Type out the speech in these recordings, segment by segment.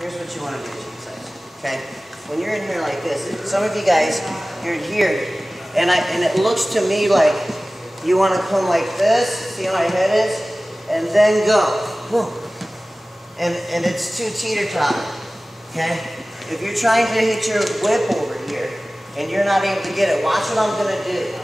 here's what you want to do, okay? When you're in here like this, some of you guys, you're here, and I and it looks to me like you want to come like this, see how my head is, and then go. And, and it's too teeter-totter, okay? If you're trying to hit your whip over here, and you're not able to get it, watch what I'm gonna do.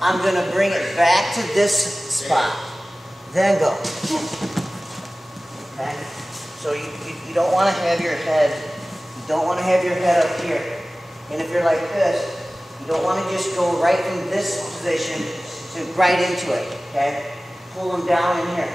I'm gonna bring it back to this spot, then go. Okay? So you, you, you don't wanna have your head, you don't wanna have your head up here. And if you're like this, you don't wanna just go right from this position to right into it, okay? Pull them down in here.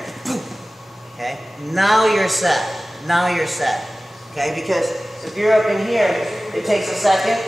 Okay? Now you're set. Now you're set. Okay? Because if you're up in here, it takes a second.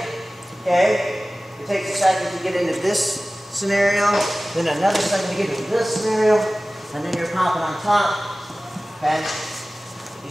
Okay? It takes a second to get into this scenario, then another second to get into this scenario, and then you're popping on top. Okay?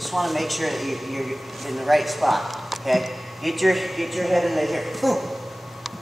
Just want to make sure that you, you're in the right spot. Okay? Get your get your head into here. Boom.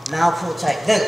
Now pull tight. Then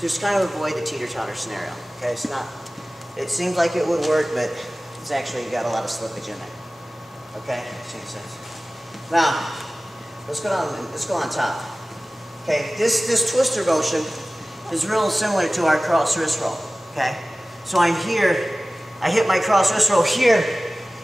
just kind of avoid the teeter-totter scenario. Okay, it's not, it seems like it would work, but it's actually got a lot of slippage in it. Okay, makes sense. Now, let's go on, let's go on top. Okay, this, this twister motion is real similar to our cross wrist roll. Okay, so I'm here, I hit my cross wrist roll here,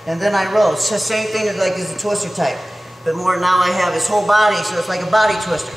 and then I roll. It's the same thing as like as a twister type, but more now I have his whole body, so it's like a body twister.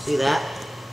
See that?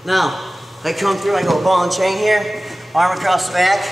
Now, I come through, I go ball and chain here, arm across the back,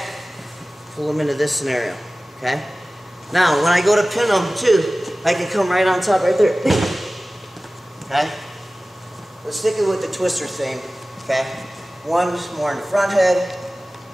pull him into this scenario, okay? Now, when I go to pin them too, I can come right on top right there. Okay? Let's stick it with the twister thing, okay? One more in the front head,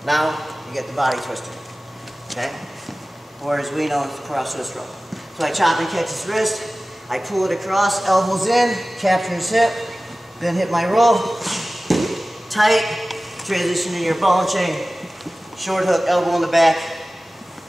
now you get the body twister, okay? Or as we know, it's cross wrist roll. So I chop and catch his wrist, I pull it across, elbows in, capture his hip, then hit my roll, tight, transition to your ball and chain, short hook, elbow in the back,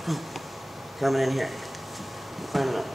hmm, coming in here, climbing up.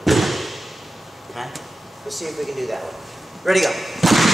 Okay? Let's see if we can do that one. Ready, go.